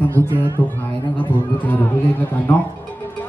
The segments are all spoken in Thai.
ทำกุญแจตกหายนะครับผมกุญแจเดี๋ยวเล็กๆแล้วกันเนาะ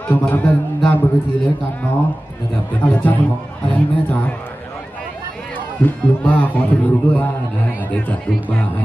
ก็มารับด้านด้านบนเวทีเลยแล้วกันเนาะนะครับเป็นอะไรจ้าของอะไรแม่จ๋าลุงบ้าขอถึงลุลุงงด้วยบ้านะฮะเดี๋ยวจัดลุงบ้าให้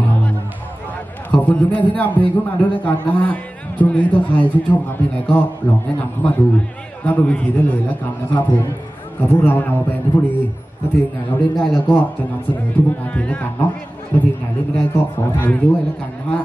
ขอบคุณคุณแม่ที่นำเพลงขึ้นมาด้วยแล้วกันนะฮะช่วงนี้ถ้าใครชื่นชอบงานเพลงไหนก็ลองแนะนำเข้ามาดูหน้าบนเวทีได้เลยแล้วกันนะครับผมกับพวกเราเราแบนด์ที่พอดีถ้าเพลงไหนเราเล่นได้แล้วก็จะนำเสนอทุกผลงานเพลงแล้วกันเนาะถ้าเพลงไหนเล่นไม่ได้ก็ขออภัยไว้ด้วยแล้วกันนะฮะ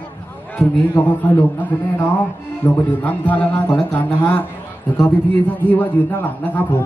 ช่วงนี้ก็ค่อยๆลงนะคุณแม่เนาะลงไปดื่มน้ำท่าละล่างก่อนแล้วกันนะฮะแล้วก็พี่ๆท่านที่ว่ายืนด้านหลังนะครับผม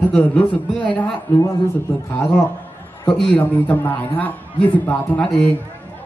ถ้าเกิดรู้สึกเมื่อยนะฮะหรือว่ารู้สึกปวดขาก็เก้าอี้เรามีจำหน่ายนะฮะ20 บาทเท่านั้นเอง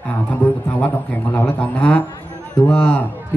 อ่าทำบุญกับทางวัดหนองแขงของเราแล้วกันนะฮะหรือว่า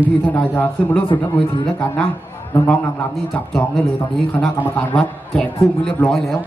พี่ๆท่านใดจะขึ้นมาร่วมสนุกบนเวทีแล้วกันนะน้องๆนางรำนี่จับจองได้เลยตอนนี้คณะกรรมการวัดแจกคุ้มให้เรียบร้อยแล้ว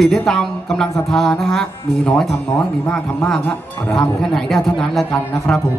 ติดได้ตามกำลังศรัทธานะฮะ มีน้อยทำน้อย มีมากทำมากฮะครับผม ทำแค่ไหนได้เท่านั้นแล้วกันนะครับผม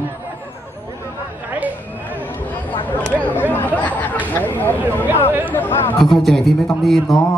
ค่อยๆแจกพี่ไม่ต้องรีบเนาะ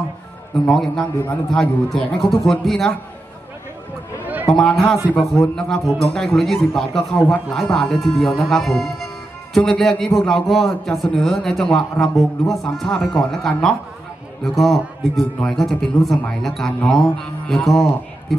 น้องๆยังนั่งดื่มน้ำดื่มท่าอยู่แจกให้ครบทุกคนพี่นะ ประมาณ 50กว่าคนนะครับผมลองได้คนละ20 บาทก็เข้าวัดหลายบาทเลยทีเดียวนะครับผมช่วงแรกๆนี้พวกเราก็จะเสนอในจังหวะรำวงหรือว่าสามชาไปก่อนแล้วกันเนาะ แล้วก็ดึกๆหน่อยก็จะเป็นรุ่นสมัยแล้วกันเนาะแล้วก็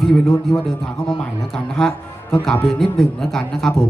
พี่ๆวัยรุ่นที่ว่าเดินทางเข้ามาใหม่แล้วกันนะฮะก็กราบเรียนนิดหนึ่งแล้วกันนะครับผม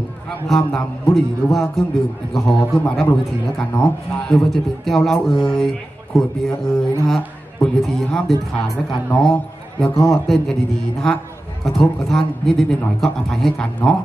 ห้ามนำบุหรี่หรือว่าเครื่องดื่มแอลกอฮอล์ขึ้นมาได้บนเวทีแล้วกันเนาะไม่ว่าจะเป็นแก้วเหล้าเอ่ยขวดเบียร์เอ่ยนะฮะบนเวทีห้ามเด็ดขาดแล้วกันเนาะแล้วก็เต้นกันดีๆนะฮะกระทบกระทั่งนิดๆหน่อยๆก็อภัยให้กันเนาะ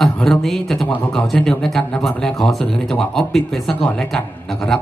อะรอบนี้จะจังหวะเก่าๆเช่นเดิมแล้วกันนะวันแรกขอเสนอในจังหวะออฟบิดไปซะก่อนแล้วกันนะครับ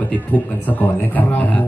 ไปติดพุ่มกันซะก่อนแล้วกันครับนะผฮะม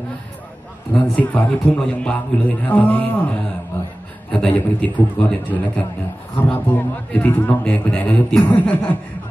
นั่นสิฝานี่พุ่มเรายังบางอยู่เลยนะฮะตอนนี้อ๋อเออมาท่านใดยังไม่ได้ติดพุ่มก็เรียนเชิญแล้วกันนะครับผมเดี๋ยวพี่ถุงน่องแดงไปไหนแล้วเดี๋ยวติด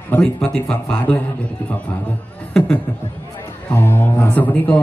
มาติดมาติดฝั่งฝาด้วยนะเดี๋ยวมาติดฝั่งฝาด้วยอ๋ออ่าสำหรับวันนี้ก็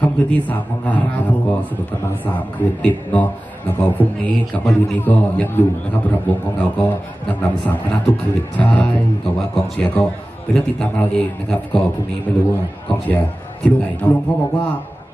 ค่ำคืนที่สามของงานนะคครัรับบผมก็สนุกกันมาสามคืนติดเนาะแล้วก็พรุ่งนี้กับวันนี้ก็ยังอยู่นะครับระดับวงของเราก็นำนำสามคณะทุกคืนนะครับผมแต่ว่ากองเชียร์ก็เป็นเรื่องติดตามเราเองนะครับ ก็พรุ่งนี้ไม่รู้ว่ากองเชียร์ ทีมไหนเนาะ หลวงพ่อบอกว่า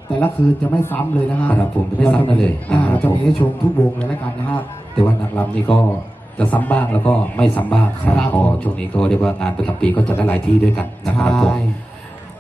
แต่ละคืนจะไม่ซ้ำเลยนะฮะครับผมจะไม่ซ้ำกันเลยอ่านะครับเราจะมีให้ชมทุกวงเลยแล้วกันนะฮะ แต่ว่านางรำนี่ก็จะซ้ำบ้างแล้วก็ไม่ซ้ำบ้างครับพอช่วงนี้ก็เรียกว่างานประจำปีก็จะได้หลายที่ด้วยกันนะครับผมใช่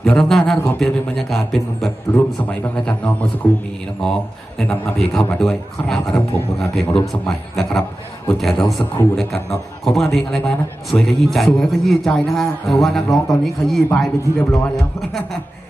เดี๋ยวรอบหน้าน่าจะขอเปลี่ยนเป็นบรรยากาศเป็นแบบรุ่นสมัยบ้างแล้วกันเนาะเมื่อสักครู่มีน้องๆแนะนำงานเพลงเข้ามาด้วยครับนะครับผมงานเพลงร่วมสมัยนะครับอดใจเราสักครู่แล้วกันเนาะขอผลงานเพลงอะไรมานะ สวยขยี้ใจ สวยขยี้ใจนะฮะแต่ว่านักร้องตอนนี้ขยี้ใบเป็นที่เรียบร้อยแล้ว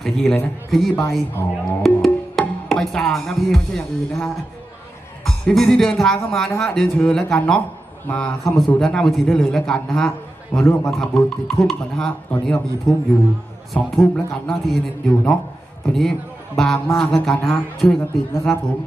ขยี้อะไรนะ ขยี้ใบ อ๋อใบจางนะพี่ไม่ใช่อย่างอื่นนะฮะพี่ๆที่เดินทางเข้ามานะฮะเดินเชิญแล้วกันเนาะ มาเข้ามาสู่ด้านหน้าเวทีได้เลยแล้วกันนะฮะ มาร่วมกันทำบุญติดพุ่มกันนะฮะ ตอนนี้เรามีพุ่มอยู่สองพุ่มแล้วกันหน้าที่เห็นอยู่เนาะ ตอนนี้บางมากแล้วกันนะฮะ ช่วยกันติดนะครับผม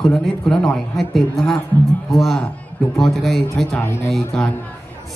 คนละนิดคนละหน่อยให้เต็มนะฮะ เพราะว่าหลวงพ่อจะได้ใช้จ่ายในการ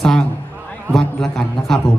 สร้างวัดละกันนะครับผม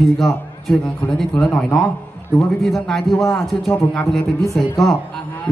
พี่ๆก็ช่วยกันคนละนิดคนละหน่อยเนาะ หรือว่าพี่ๆท่านไหนที่ว่าชื่นชอบผลงานเพลงเป็นพิเศษก็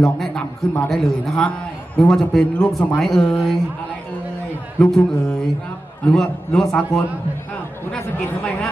ลองแนะนำขึ้นมาได้เลยนะฮะไม่ว่าจะเป็นร่วมสมัยเอ่ยอะไรเอ่ย ลูกทุ่งเอ่ยครับ หรือว่าหรือว่าสากลอ้าวคุณน่าสะกิดทำไมฮะ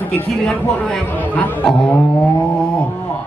สะกิดขี้เลื้อนพวกนั้นไงฮะ อ๋อ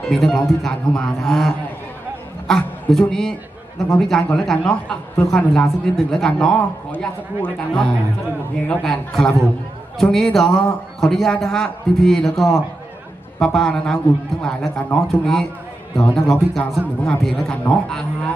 มีนักร้องพิการเข้ามานะฮะอะเดี๋ยวช่วงนี้นักร้องพิการก่อนแล้วกันเนาะเพื่อขั้นเวลาสักนิดหนึ่งแล้วกันเนาะ ขออนุญาตสักครู่แล้วกันเนาะอ่า สักหนึ่งบทเพลงแล้วกัน ครับผมช่วงนี้เดี๋ยวขออนุญาตนะฮะพี่ๆแล้วก็ ป้าๆนานาคุณทั้งหลายแล้วกันเนาะช่วงนี้เดี๋ยวนักร้องพิการสักหนึ่งผลงานเพลงแล้วกันเนาะอ่าฮะ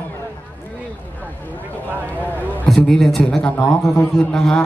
ช่วงนี้เรียนเชิญแล้วกันเนาะค่อยๆขึ้นนะฮะ